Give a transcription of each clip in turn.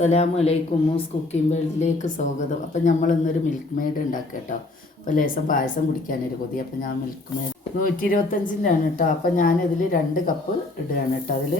അസ്സലാമു അലൈക്കും മൂസ് കുക്കിംഗ് വേൾഡിലേക്ക് സ്വാഗതം. അപ്പം നമ്മൾ ഇന്നൊരു മിൽക്ക് മെയ്ഡ് ഉണ്ടാക്കുക കേട്ടോ. അപ്പോൾ ലേസം പായസം കുടിക്കാനൊരു കൊതി. അപ്പം ഞാൻ മിൽക്ക് മെയ്ഡ് നൂറ്റി ഇരുപത്തഞ്ചിന്റെയാണ് കേട്ടോ. അപ്പം ഞാനിതിൽ രണ്ട് കപ്പ് ഇടുകയാണ് കേട്ടോ. അതിൽ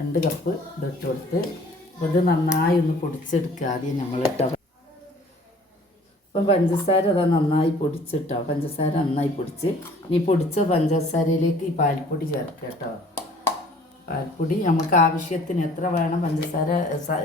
രണ്ട് കപ്പ് ഇതിട്ട് കൊടുത്ത് ഇത് നന്നായി ഒന്ന് പൊടിച്ചെടുക്കുക ആദ്യം നമ്മൾ കേട്ടോ. അപ്പം പഞ്ചസാര അതാ നന്നായി പൊടിച്ചിട്ടോ പഞ്ചസാര നന്നായി പൊടിച്ച്. ഇനി പൊടിച്ച പഞ്ചസാരയിലേക്ക് ഈ പാൽപ്പൊടി ചേർക്കുക കേട്ടോ. പാൽപ്പൊടി. നമുക്ക് ആവശ്യത്തിന് എത്ര വേണം പഞ്ചസാര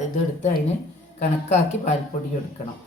ഇതെടുത്ത് അതിന് കണക്കാക്കി പാൽപ്പൊടി എടുക്കണം.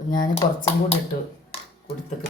ഞാൻ കുറച്ചും കൂടി ഇട്ട് കൊടുത്തേക്ക്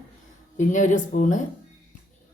പിന്നെ ഒരു സ്പൂണ്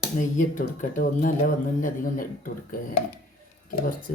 നെയ്യ് ഇട്ട് കൊടുക്കട്ടെ ഒന്നല്ല ഒന്നിന്റെ അധികം ഇട്ട് കൊടുക്കുക ഞാൻ കുറച്ച്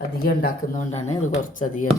അധികം ഉണ്ടാക്കുന്നതുകൊണ്ടാണ് ഇത് കുറച്ചധികം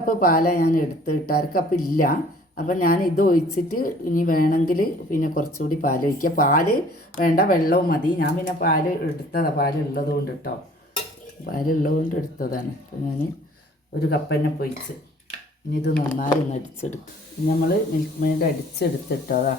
അപ്പോൾ പാല ഞാൻ എടുത്ത് ഇട്ടാർക്കപ്പം ഇല്ല. അപ്പം ഞാൻ ഇത് ഒഴിച്ചിട്ട് ഇനി വേണമെങ്കിൽ പിന്നെ കുറച്ചുകൂടി പാൽ ഒഴിക്കുക പാൽ വേണ്ട വെള്ളവും മതി. ഞാൻ പിന്നെ പാൽ എടുത്തതാണ് പാൽ ഉള്ളത് കൊണ്ട് കേട്ടോ പാലുള്ളത് കൊണ്ട് എടുത്തതാണ്. അപ്പം ഞാൻ ഒരു കപ്പ് തന്നെ പൊയിച്ച് ഇനി ഇത് നന്നായി ഒന്ന് അടിച്ചെടുക്കും നമ്മൾ മിൽക്ക് മെയ്ഡ് അടിച്ചെടുത്തിട്ടതാ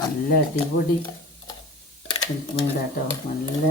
നല്ല അടിപൊളി മിൽക്ക് മെയ്ഡ് കേട്ടോ നല്ല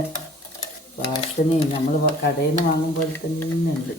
വാസനയും. നമ്മൾ കടയിൽ നിന്ന് വാങ്ങുമ്പോൾ തന്നെ ഉണ്ട്.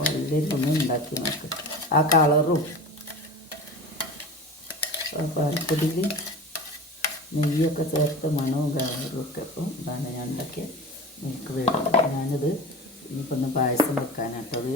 വലിയ ഒന്നും ഉണ്ടാക്കി നോക്ക്. ആ കളറും. പാൽപ്പൊടിയിൽ നെയ്യൊക്കെ ചേർത്ത് മണവും കളറും ഒക്കെ അപ്പം ഇതാണ് ഞാൻ ഉണ്ടാക്കിയ മിൽക്ക് ഞാനിത് ഇനിയിപ്പോൾ ഒന്ന് പായസം വെക്കാനാട്ടത്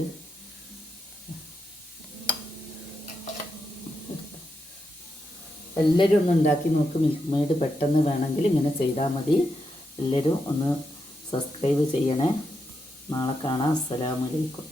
എല്ലാവരും ഒന്ന് ഉണ്ടാക്കി നോക്ക് മിൽക്ക് മെയ്ഡ് പെട്ടെന്ന് വേണമെങ്കിൽ ഇങ്ങനെ ചെയ്താൽ മതി. എല്ലാവരും ഒന്ന് സബ്സ്ക്രൈബ് ചെയ്യണേ. നാളെ കാണാം. അസ്സലാമലൈക്കും